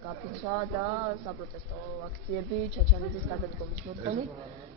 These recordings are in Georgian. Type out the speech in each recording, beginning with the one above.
გაფიცვა და საპროტესტო აქციები ჩაჩანიძის გადადგომის მოთხოვნით.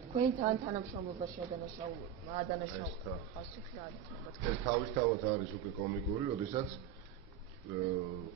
თქვენ თან თანამშრომლობაში ადანაშაულო, ადანაშაულო. პასუხი რა არის? ეს თავისთავად არის უკვე კომიკური, როდესაც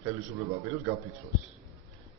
ხელისუფლება აპირებს გაფიცვას.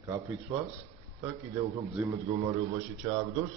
გაფიცვას და კიდევ უფრო მძიმე მდგომარეობაში ჩააგდოს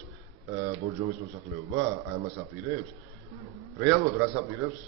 ბორჯომის მოსახლეობა, აი ამას აპირებს. რეალურად რას აპირებს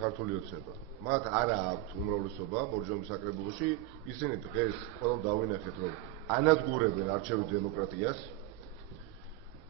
ქართული ოცნება? მათ არა აქვთ უმრავლესობა ბორჯომის საკრებულოში, ისინი დღეს ყველამ დავინახეთ რომ ანადგურებენ არჩევის დემოკრატიას.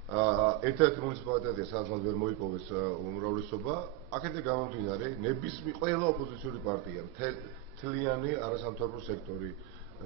აა ერთ-ერთი მუნიციპალიტეტია სადაც მას ვერ მოიპოვეს უმრავლესობა, აქედან გამომდინარე, ნებისმიერ ყველა ოპოზიციური პარტია, მთლიანი არასამთავრობო სექტორი,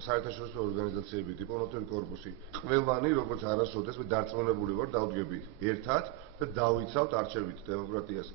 საერთაშორისო ორგანიზაციები, დიპლომატიური корпуსი, ყველანი როგორც არასოდეს მე დარწმუნებული ვარ, დავდგები ერთად და დავიცავთ არჩევით დემოკრატიას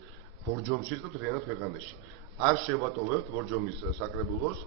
ბორჯომში და მთლიანად ქვეყანაში. არ შევატოვებთ ბორჯომის საკრებულოს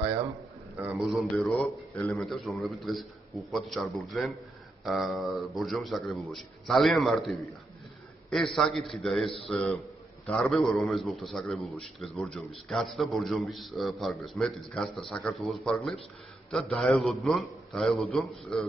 აი ამ მოზონდერო ელემენტებს, რომლებიც დღეს უხვად ჭარბობდნენ ბორჯომის საკრებულოში. ძალიან მარტივია. ეს საკითხი და ეს დარბევა რომელიც მოხდა საკრებულოში დღეს ბორჯომის გაცდა ბორჯომის ფარგლებს. მეტიც გაცდა საქართველოს ფარგლებს და დაელოდნონ დაელოდონ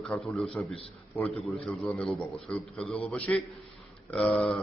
ქართული ოცნების პოლიტიკური ხელმძღვანელობაოს ხელმძღვანელობაში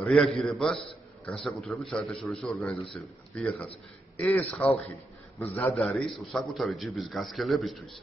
რეაგირებას განსაკუთრებით საერთაშორისო ორგანიზაციებიდან დიახაც ეს ხალხი მზად არის საკუთარი ჯიბის გასქელებისთვის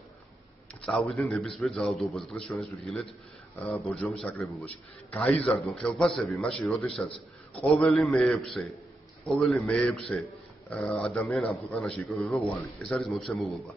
წავიდნენ ნებისმიერ ძალადობაზე. დღეს ჩვენ ეს ვიხილეთ ბორჯომის საკრებულოში გაიზარდონ ხელფასები მაშინ როდესაც ყოველი მე-6 ყოველი მე-6 ადამიანი ამ ქვეყანაში იკვებება ვალი. ეს არის მოცემულობა.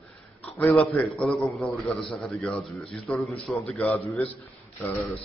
ყველაფერი, ყველა კომუნალური გადასახადი გააძვირეს, ისტორიული მნიშვნელობამდე გააძვირეს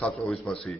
საწოვის ფასი,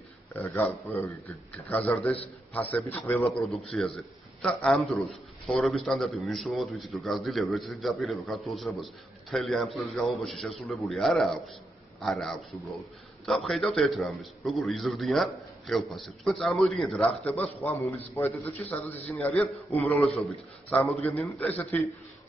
გაზარდეს ფასები ყველა პროდუქციაზე. და ამ დროს ცხოვრების სტანდარტი მნიშვნელოვნად ვიცით რომ გაზრდილია ვერცერთი დაპირება ქართულოცნებას მთელი ამ წლების განმავლობაში შესრულებული არა აქვს. არა აქვს უბრალოდ. და ხედავთ ერთ რამეს, როგორ იზრდიან ხელფასებს. თქვენ წარმოიდგინეთ რა ხდება სხვა მუნიციპალიტეტებში, სადაც ისინი არიან უმრავლესობით. წარმოიდგინეთ და ესეთი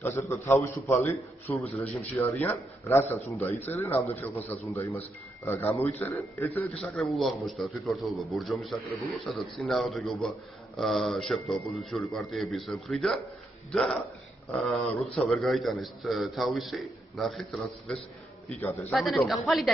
ასე ვთქვათ, თავისუფალი სურვილის რეჟიმში არიან, რასაც უნდა იწერენ, ამდენ ხელფასსაც უნდა იმას გამოიწერენ. ერთ-ერთი საკრებულო აღმოჩნდა თვითმართველობა ბორჯომის საკრებულო, სადაც წინააღმდეგობა შეხვდა ოპოზიციური პარტიების მხრიდან და როცა ვერ გაიტანეს თავისი, ნახეთ რაც დღეს იგადეს.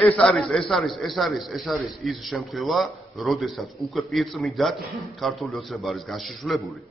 ეს არის, ეს არის, ეს არის, ეს არის ის შემთხვევა, როდესაც უკვე პირწმიდად ქართული ოცნება არის გაშიშვლებული.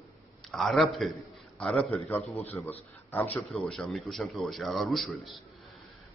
არაფერი, არაფერი ქართულ ოცნებას ამ შემთხვევაში, ამ მიკრო შემთხვევაში აღარ უშველის.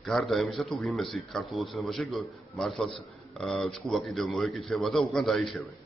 გარდა იმისა, თუ ვინმეს იქ ქართულ ოცნებაში მართლაც ჭკუა კიდევ მოეკითხება და უკან დაიხევენ.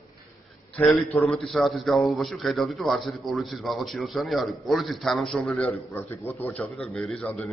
თელი 12 საათის განმავლობაში ხედავდით, რომ არც ერთი პოლიციის მაღალჩინოსანი არ იყო. პოლიციის თანამშრომელი არ იყო პრაქტიკულად, თუ არ ჩავდით აქ მერის ამდენი